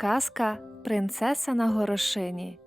Казка Принцеса на горошині.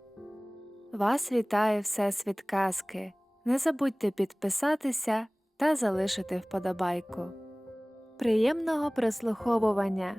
Вас вітає Всесвіт казки. Не забудьте підписатися та залишити вподобайку. Приємного прослуховування.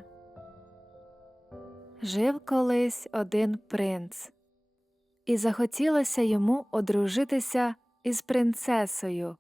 Жив колись один принц, і захотілося йому одружитися із принцесою,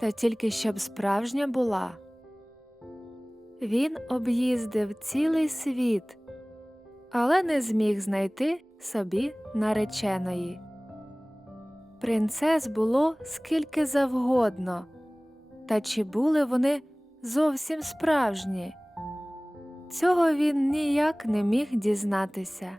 та тільки щоб справжня була. Він об'їздив цілий світ, але не зміг знайти собі нареченої. Принцес було скільки завгодно, та чи були вони зовсім справжні? Цього він ніяк не міг дізнатися.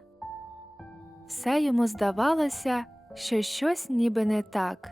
Все йому здавалося, що щось ніби не так.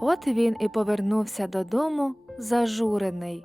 От він і повернувся додому зажурений.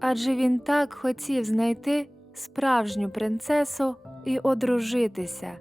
Адже він так хотів знайти справжню принцесу і одружитися.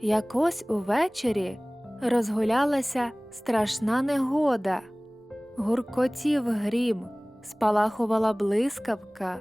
Якось увечері розгулялася страшна негода, гуркотів грім, спалахувала блискавка,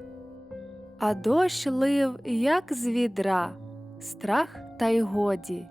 а дощ лив, як з відра, страх та й годі.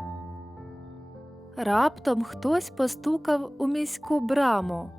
Раптом хтось постукав у міську браму,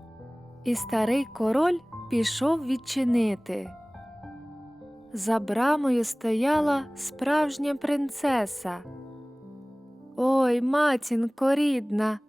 і старий король пішов відчинити. За брамою стояла справжня принцеса. Ой, матінко рідна,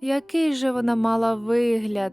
який же вона мала вигляд.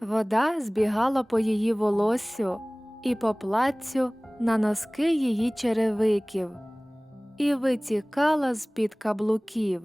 Вода збігала по її волоссю і по платтю на носки її черевиків і витікала з під каблуків.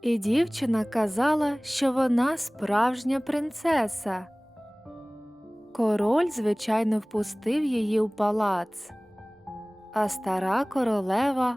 І дівчина казала, що вона справжня принцеса. Король, звичайно, впустив її у палац, а стара королева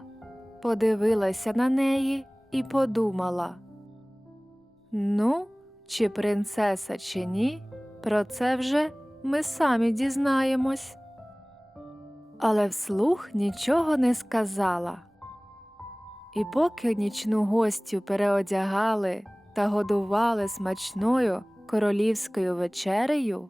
подивилася на неї і подумала Ну, чи принцеса, чи ні, про це вже ми самі дізнаємось. Але вслух нічого не сказала. І поки нічну гостю переодягали та годували смачною королівською вечерею,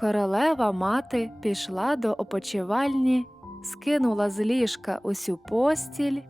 королева мати пішла до опочивальні, скинула з ліжка усю постіль,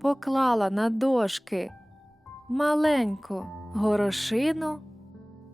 поклала на дошки маленьку горошину,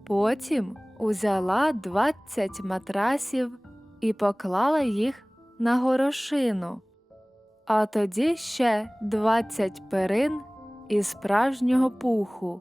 потім узяла двадцять матрасів і поклала їх на горошину а тоді ще двадцять перин із справжнього пуху.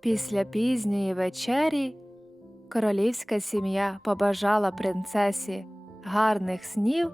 Після пізньої вечері королівська сім'я побажала принцесі гарних снів,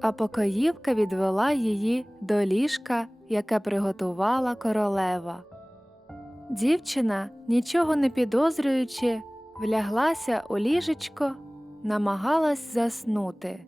а покоївка відвела її до ліжка, яке приготувала королева. Дівчина, нічого не підозрюючи, вляглася у ліжечко, намагалась заснути.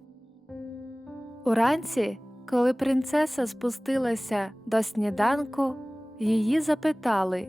Уранці, коли принцеса спустилася до сніданку, її запитали,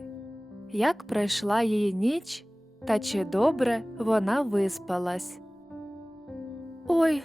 як пройшла її ніч та чи добре вона виспалась. Ой,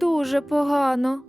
дуже погано,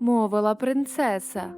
мовила принцеса.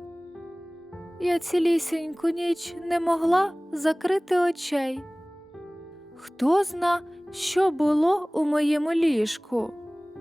Я цілісіньку ніч не могла закрити очей. Хто зна, що було у моєму ліжку?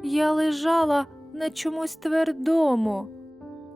Я лежала на чомусь твердому,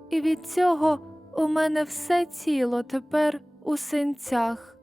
і від цього у мене все тіло тепер у синцях.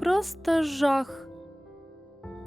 Просто жах.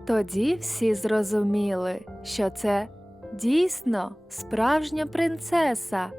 Тоді всі зрозуміли, що це дійсно справжня принцеса.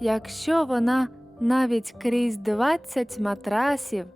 Якщо вона навіть крізь двадцять матрасів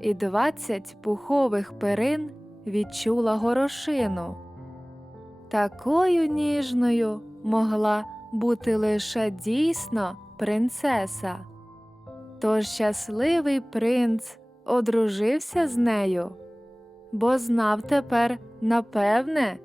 і двадцять пухових перин відчула горошину, такою ніжною могла бути лише дійсно принцеса. Тож щасливий принц одружився з нею, бо знав тепер напевне,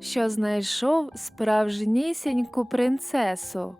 що знайшов справжнісіньку принцесу.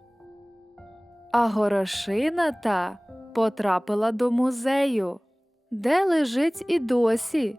А горошина та потрапила до музею, де лежить і досі,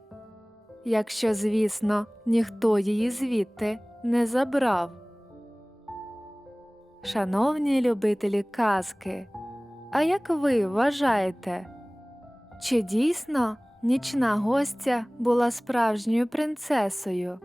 якщо, звісно, ніхто її звідти не забрав. Шановні любителі казки, а як ви вважаєте, чи дійсно нічна гостя була справжньою принцесою?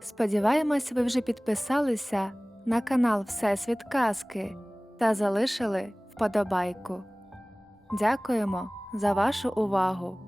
Сподіваємось, ви вже підписалися на канал Всесвіт Казки та залишили вподобайку. Дякуємо за вашу увагу!